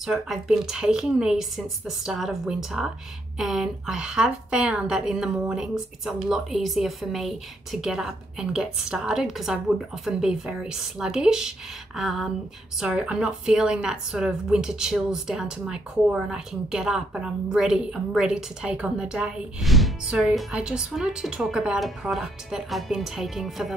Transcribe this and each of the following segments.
So I've been taking these since the start of winter and I have found that in the mornings it's a lot easier for me to get up and get started because I would often be very sluggish. Um, so I'm not feeling that sort of winter chills down to my core and I can get up and I'm ready, I'm ready to take on the day. So I just wanted to talk about a product that I've been taking for the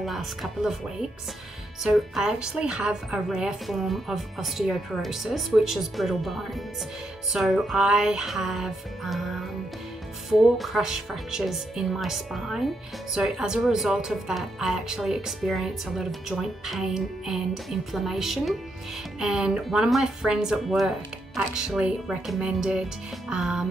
last couple of weeks. So I actually have a rare form of osteoporosis, which is brittle bones. So I have um, four crush fractures in my spine. So as a result of that, I actually experience a lot of joint pain and inflammation. And one of my friends at work actually recommended um,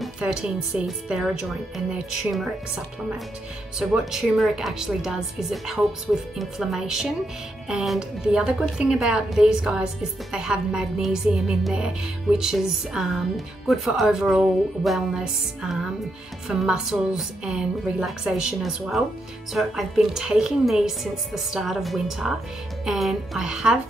13 Seeds Therajoint and their turmeric supplement. So what turmeric actually does is it helps with inflammation and the other good thing about these guys is that they have magnesium in there which is um, good for overall wellness um, for muscles and relaxation as well. So I've been taking these since the start of winter and I have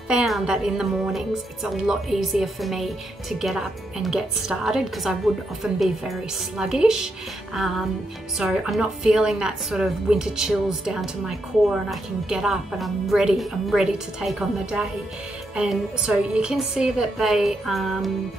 found that in the mornings it's a lot easier for me to get up and get started because I would often be very sluggish. Um, so I'm not feeling that sort of winter chills down to my core and I can get up and I'm ready, I'm ready to take on the day. And so you can see that they um,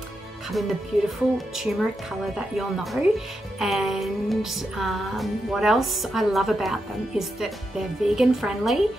come in the beautiful turmeric color that you'll know. And um, what else I love about them is that they're vegan friendly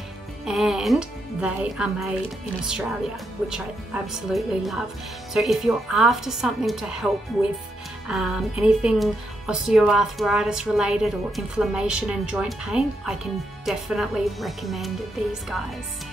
and they are made in Australia, which I absolutely love. So if you're after something to help with um, anything osteoarthritis related or inflammation and joint pain, I can definitely recommend these guys.